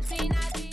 quarantine. I be